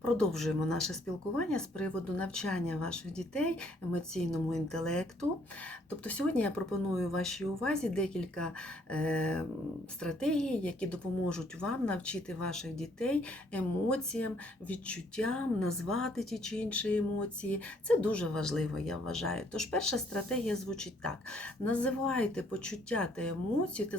Продовжуємо наше спілкування з приводу навчання ваших дітей емоційному інтелекту. Тобто сьогодні я пропоную вашій увазі декілька е, стратегій, які допоможуть вам навчити ваших дітей емоціям, відчуттям, назвати ті чи інші емоції. Це дуже важливо, я вважаю. Тож перша стратегія звучить так: називайте почуття та емоції та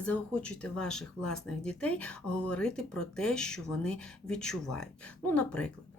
заохочуйте ваших власних дітей говорити про те, що вони відчувають. Ну, наприклад.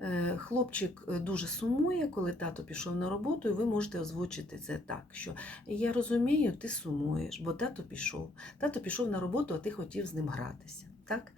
Е, Хлопчик е, дуже сумує, коли тато пішов на роботу, і ви можете озвучити це так, що я розумію, ти сумуєш, бо тато пішов. Тато пішов на роботу, а ти хотів з ним гратися. Так?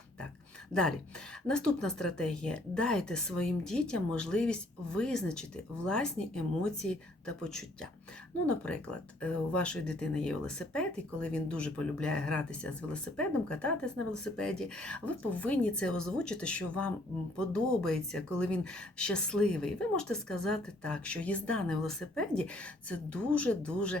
Так. Далі. Наступна стратегія: дайте своїм дітям можливість визначити власні емоції та почуття. Ну, наприклад, е, у вашої дитини є велосипед, і коли він дуже полюбляє гратися з велосипедом, кататись на велосипеді, ви повинні це озвучити, що вам подобається, коли він щасливий. Ви можете сказати так, що їзда на велосипеді це дуже-дуже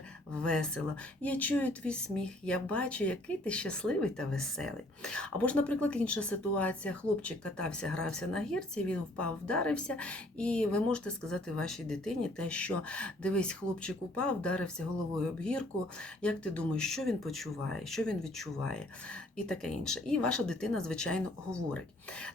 весело. Я чую твій сміх, я бачу, який ти щасливий та веселий. Або ж, наприклад, інша ситуація: хлопчик катався, грався на гірці, він впав, вдарився, і ви можете сказати вашій дитині те, що дивись, хлопчик упав, вдарився головою об гірку. Як ти думаєш, що він почуває, що він відчуває, і таке інше. І ваша дитина, звичайно, говорить.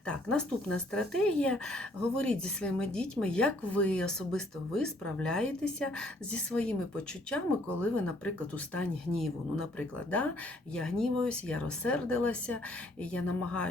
Так, наступна стратегія: говоріть зі своїми дітьми, як ви особисто ви справляєтеся зі своїми почуттями, коли ви, наприклад, у стані гніву. Ну, наприклад, да, я гніваюсь, я розсердилася, я намагаюся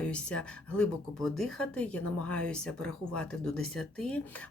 глибоко подихати, я намагаюся порахувати до 10,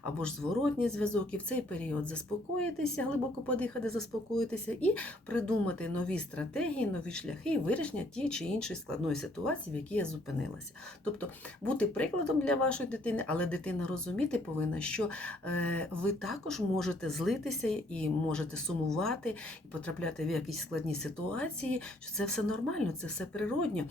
або ж зворотній зв'язок, і в цей період заспокоїтися, глибоко подихати, заспокоїтися і придумати нові стратегії, нові шляхи вирішення тієї чи іншої складної ситуації, в якій я зупинилася. Тобто бути прикладом для вашої дитини, але дитина розуміти повинна, що е, ви також можете злитися і можете сумувати і потрапляти в якісь складні ситуації, що це все нормально, це все природньо.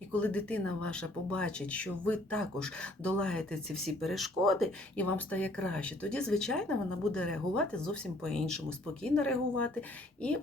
І коли дитина ваша побачить, що ви також долаєте ці всі перешкоди і вам стає краще, тоді, звичайно, вона буде реагувати зовсім по-іншому, спокійно реагувати і.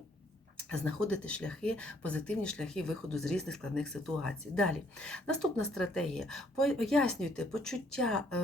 Знаходити шляхи, позитивні шляхи виходу з різних складних ситуацій. Далі, наступна стратегія: пояснюйте почуття, е,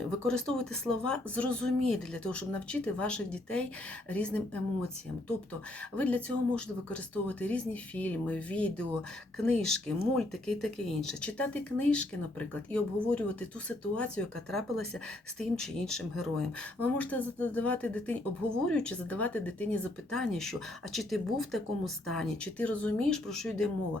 використовуйте слова зрозумілі для того, щоб навчити ваших дітей різним емоціям. Тобто, ви для цього можете використовувати різні фільми, відео, книжки, мультики і таке інше. Читати книжки, наприклад, і обговорювати ту ситуацію, яка трапилася з тим чи іншим героєм. Ви можете задавати дитині, обговорюючи, задавати дитині запитання, що а чи ти був в такому стані, чи ти розумієш, про що йде мова?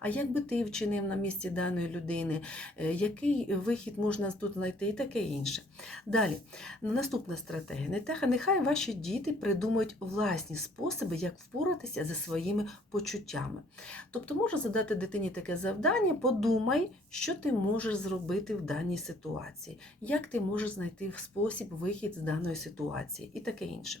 А як би ти вчинив на місці даної людини? Е, Який вихід можна тут знайти і таке інше. Далі, наступна стратегія. Нехай- ваші діти придумають власні способи, як впоратися зі своїми почуттями. Тобто можна задати дитині таке завдання, подумай, що ти можеш зробити в даній ситуації, як ти можеш знайти спосіб вихід з даної ситуації і таке інше.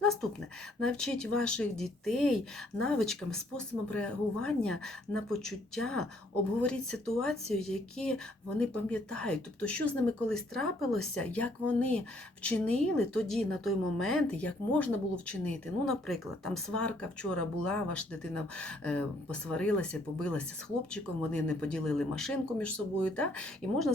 Наступне, навчіть ваших дітей навичкам, способом реагування на почуття, обговоріть ситуацію, які вони пам'ятають, тобто, що з ними колись трапилося, як вони вчинили тоді на той момент, як можна було вчинити. Ну, наприклад, там сварка вчора була, ваша дитина е, посварилася, побилася з хлопчиком, вони не поділили машинку між собою. Та? І можна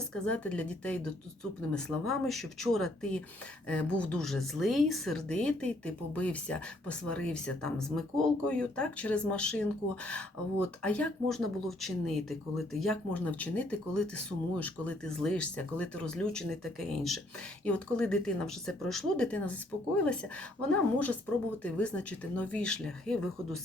сказати для дітей доступними словами, що вчора ти е, був дуже злий, сердитий, ти побився, посварився там з Миколкою, так, через машинку. От. А як можна було вчинити, коли ти, як можна вчинити, коли ти сумуєш, коли ти злишся, коли ти розлючений, таке інше. І от коли дитина вже це пройшло, дитина заспокоїлася, вона може спробувати визначити нові шляхи виходу з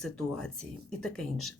ситуації і таке інше.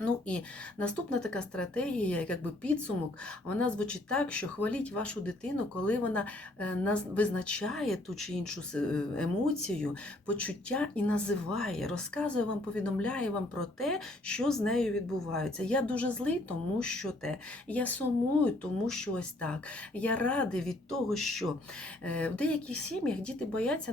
Ну і наступна така стратегія, якби підсумок, вона звучить так, що хваліть вашу дитину, коли вона е, визначає ту чи іншу е, емоцію, почуття і називає, розказує вам, повідомляє вам про те, що з нею відбувається. Я дуже злий, тому що те. Я сумую, тому що ось так. Я радий від того, що Е, в деяких сім'ях діти бояться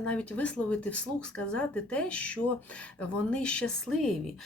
навіть висловити вслух, сказати те, що вони щасливі.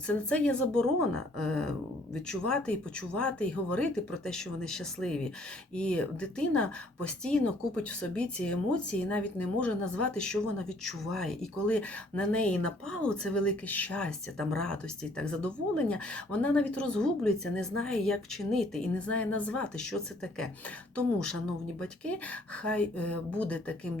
Це, це є заборонено. Заборона е, відчувати і почувати, і говорити про те, що вони щасливі. І дитина постійно купить в собі ці емоції, і навіть не може назвати, що вона відчуває. І коли на неї напало це велике щастя, там радості так задоволення, вона навіть розгублюється, не знає, як вчинити і не знає назвати, що це таке. Тому, шановні батьки, хай е, буде таким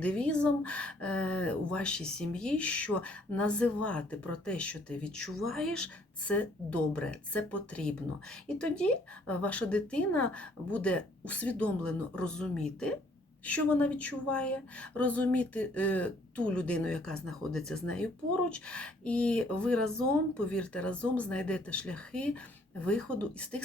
девізом е, у вашій сім'ї, що називати про те, що ти відчуваєш, це добре, це потрібно. І тоді е, ваша дитина буде усвідомлено розуміти. Що вона відчуває, розуміти е, ту людину, яка знаходиться з нею поруч, і ви разом, повірте, разом знайдете шляхи виходу із тих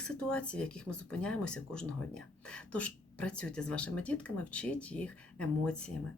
ситуацій, в яких ми зупиняємося кожного дня. Тож працюйте з вашими дітками, вчіть їх емоціями.